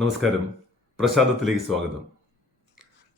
നമസ്കാരം. പ്രസാദത്തിലേക്ക് സ്വാഗതം.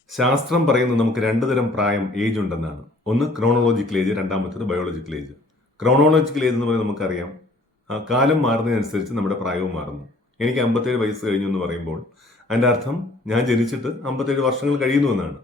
ശാസ്ത്രം പറയുന്നത് നമുക്ക് രണ്ട് തരം പ്രായം ഏജ് ഉണ്ടെന്നാണ്. ഒന്ന് ക്രോണോളജിക്കൽ ഏജ് രണ്ടാമത്തേത് ബയോളജിക്കൽ ഏജ് ക്രോണോളജിക്കൽ ഏജ് എന്ന് പറയുന്നത് നമുക്കറിയാം. കാലം മാറുന്നതിനനുസരിച്ച് നമ്മുടെ പ്രായവും മാറുന്നു. എനിക്ക് അമ്പത്തേഴ് വയസ്സ് കഴിഞ്ഞു എന്ന് പറയുമ്പോൾ അതിന്റെ അർത്ഥം ഞാൻ ജനിച്ചിട്ട് അമ്പത്തേഴ് വർഷങ്ങൾ കഴിയുന്നു എന്നാണ്.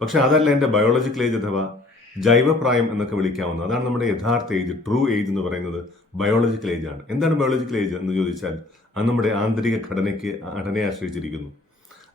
പക്ഷെ അതല്ല എന്റെ ബയോളജിക്കൽ ഏജ് അഥവാ ജൈവപ്രായം എന്നൊക്കെ വിളിക്കാവുന്നത് അതാണ് നമ്മുടെ യഥാർത്ഥ ഏജ് ട്രൂ ഏജ് എന്ന് പറയുന്നത് ബയോളജിക്കൽ ഏജ് ആണ്. എന്താണ് ബയോളജിക്കൽ ഏജ് എന്ന് ചോദിച്ചാൽ അത് നമ്മുടെ ആന്തരിക ഘടനയ്ക്ക് ഘടനയെ ആശ്രയിച്ചിരിക്കുന്നു.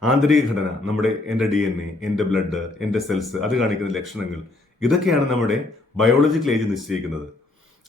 ആന്തരിക ഘടന നമ്മുടെ എന്റെ ഡി എൻ എ എന്റെ ബ്ലഡ് എന്റെ സെൽസ് അത് കാണിക്കുന്ന ലക്ഷണങ്ങൾ ഇതൊക്കെയാണ് നമ്മുടെ ബയോളജിക്കൽ ഏജ് നിശ്ചയിക്കുന്നത്.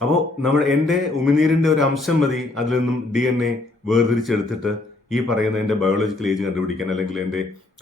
അപ്പോൾ നമ്മൾ എന്റെ ഉമിനീരിന്റെ ഒരു അംശം മതി അതിൽ നിന്നും ഡി എൻ എ വേർതിരിച്ചെടുത്തിട്ട് ഈ പറയുന്ന എന്റെ ബയോളജിക്കൽ ഏജ് കണ്ടുപിടിക്കാൻ അല്ലെങ്കിൽ എന്റെ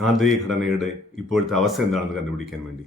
ആന്തരിക ഘടനയുടെ ഇപ്പോഴത്തെ അവസ്ഥ എന്താണെന്ന് കണ്ടുപിടിക്കാൻ വേണ്ടി.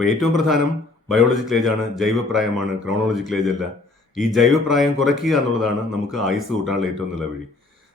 അപ്പോൾ ഏറ്റവും പ്രധാനം ബയോളജിക്കൽ ഏജ് ആണ് ജൈവപ്രായമാണ് ക്രോണോളജിക്കൽ ഏജ് അല്ല. ഈ ജൈവപ്രായം കുറയ്ക്കുക എന്നുള്ളതാണ് നമുക്ക് ആയുസ് കൂട്ടാനുള്ള ഏറ്റവും നല്ല വഴി.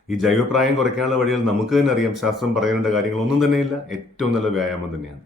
ഈ ജൈവപ്രായം കുറയ്ക്കാനുള്ള വഴികൾ നമുക്ക് തന്നെ അറിയാം. ശാസ്ത്രം പറയേണ്ട കാര്യങ്ങളൊന്നും തന്നെയില്ല ഏറ്റവും നല്ല വ്യായാമം തന്നെയാണ്.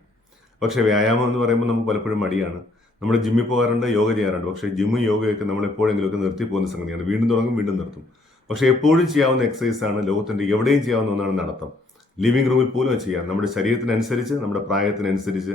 പക്ഷേ വ്യായാമം എന്ന് പറയുമ്പോൾ നമുക്ക് പലപ്പോഴും മടിയാണ്. നമ്മൾ ജിമ്മിൽ പോകാറുണ്ട് യോഗ ചെയ്യാറുണ്ട്. പക്ഷേ ജിമ്മും യോഗയൊക്കെ നമ്മൾ എപ്പോഴെങ്കിലുമൊക്കെ നിർത്തി പോകുന്ന സംഗതിയാണ്. വീണ്ടും തുടങ്ങും വീണ്ടും നിർത്തും. പക്ഷേ എപ്പോഴും ചെയ്യാവുന്ന എക്സസൈസ് ആണ് ലോകത്തിന്റെ എവിടെയും ചെയ്യാവുന്ന ഒന്നാണ് നടത്തം. ലിവിംഗ് റൂമിൽ പോലും ചെയ്യാം. നമ്മുടെ ശരീരത്തിനനുസരിച്ച് നമ്മുടെ പ്രായത്തിനനുസരിച്ച്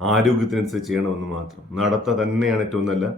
ആരോഗ്യത്തിനനുസരിച്ച് ചെയ്യണമെന്ന് മാത്രം. നടത്ത തന്നെയാണ് ഏറ്റവും നല്ല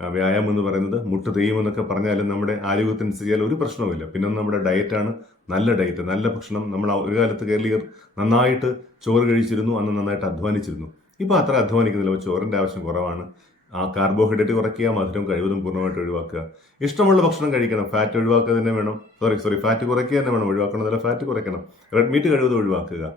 വ്യായാമം എന്ന് പറയുന്നത്. മുട്ട് തെയ്യുമെന്നൊക്കെ പറഞ്ഞാലും നമ്മുടെ ആരോഗ്യത്തിനനുസരിച്ചാൽ ഒരു പ്രശ്നവുമില്ല. പിന്നെ നമ്മുടെ ഡയറ്റാണ് നല്ല ഡയറ്റ് നല്ല ഭക്ഷണം. നമ്മൾ ഒരു കാലത്ത് കേരളീയർ നന്നായിട്ട് ചോറ് കഴിച്ചിരുന്നു അന്ന് നന്നായിട്ട് അധ്വാനിച്ചിരുന്നു. ഇപ്പോൾ അത്ര അധ്വാനിക്കുന്നില്ല. ചോറിന്റെ ആവശ്യം കുറവാണ്. ആ കാർബോഹൈഡ്രേറ്റ് കുറയ്ക്കുക മധുരം കഴിവതും പൂർണമായിട്ട് ഒഴിവാക്കുക. ഇഷ്ടമുള്ള ഭക്ഷണം കഴിക്കണം. ഫാറ്റ് ഒഴിവാക്കുക തന്നെ വേണം. സോറി സോറി ഫാറ്റ് കുറയ്ക്കുക തന്നെ വേണം. ഒഴിവാക്കണം നല്ല ഫാറ്റ് കുറയ്ക്കണം. റെഡ് മീറ്റ് കഴിവതും ഒഴിവാക്കുക.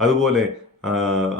അതുപോലെ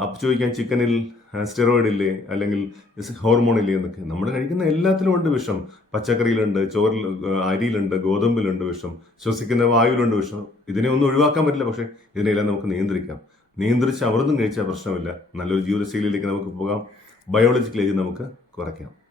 അപ്പ് ചോദിക്കാൻ ചിക്കനിൽ സ്റ്റെറോയിഡ് ഇല്ലേ അല്ലെങ്കിൽ ഹോർമോൺ ഇല്ലേ എന്നൊക്കെ. നമ്മൾ കഴിക്കുന്ന എല്ലാത്തിലും ഉണ്ട് വിഷം. പച്ചക്കറിയിലുണ്ട് ചോറിൽ അരിയിലുണ്ട് ഗോതമ്പിലുണ്ട് വിഷം ശ്വസിക്കുന്ന വായുവിലുണ്ട് വിഷം. ഇതിനെ ഒന്നും ഒഴിവാക്കാൻ പറ്റില്ല പക്ഷേ ഇതിനെല്ലാം നമുക്ക് നിയന്ത്രിക്കാം. നിയന്ത്രിച്ച് അവർന്നും കഴിച്ചാൽ പ്രശ്നമില്ല. നല്ലൊരു ജീവിതശൈലിയിലേക്ക് നമുക്ക് പോകാം. ബയോളജിക്കൽ ഏജ് നമുക്ക് കുറയ്ക്കാം.